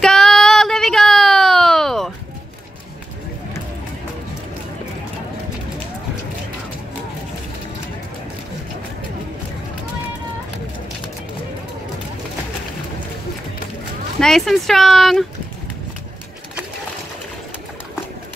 Go, Livi, go! Nice and strong.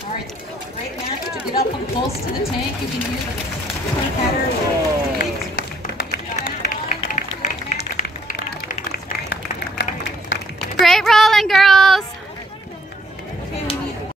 All right, great match. To get up on to the tank, you can hear the great